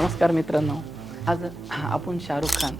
नमस्कार मित्रांनो. आज आपण शाहरुख खान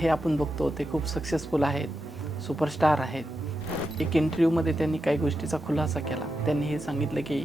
हे आपण बघतो ते खूप सक्सेसफुल आहेत सुपरस्टार आहेत. एक इंटरव्ह्यूमध्ये त्यांनी काही गोष्टीचा खुलासा केला. त्यांनी हे सांगितलं की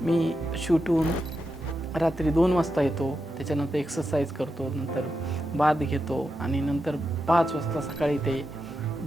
मी शूटहून रात्री दोन वाजता येतो त्याच्यानंतर एक्सरसाइज करतो नंतर बाद घेतो आणि नंतर पाच वाजता सकाळी ते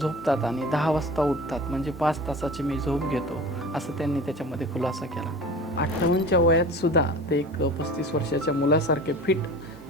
झोपतात आणि दहा वाजता उठतात. म्हणजे पाच तासाची मी झोप घेतो असं त्यांनी त्याच्यामध्ये खुलासा केला. अठ्ठावन्नच्या वयातसुद्धा ते एक पस्तीस वर्षाच्या मुलासारखे फिट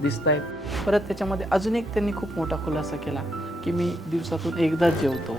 दिसत आहेत परत त्याच्यामध्ये अजून एक त्यांनी खूप मोठा खुलासा केला की मी दिवसातून एकदाच जेवतो.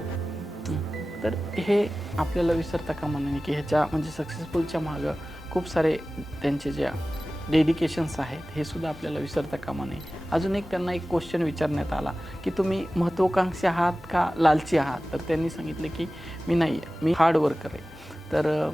तर हे आपल्याला विसरता कामा नये की ह्याच्या म्हणजे सक्सेसफुलच्या मागं खूप सारे त्यांचे ज्या डेडिकेशन्स आहेत हे सुद्धा आपल्याला विसरता कामा नये. अजून एक त्यांना एक क्वेश्चन विचारण्यात आला की तुम्ही महत्त्वाकांक्षी आहात का लालची आहात? तर त्यांनी सांगितलं की मी नाही मी हार्ड वर्कर आहे. तर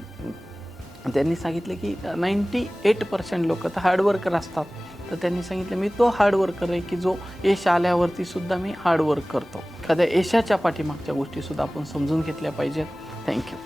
त्यांनी सांगितलं की नाईंटी एट पर्सेंट लोक तर हार्डवर्कर असतात. तर त्यांनी सांगितलं मी तो हार्डवर्कर आहे की जो यश आल्यावरती सुद्धा मी हार्डवर्क करतो. एखाद्या यशाच्या पाठीमागच्या गोष्टीसुद्धा आपण समजून घेतल्या पाहिजेत. थँक्यू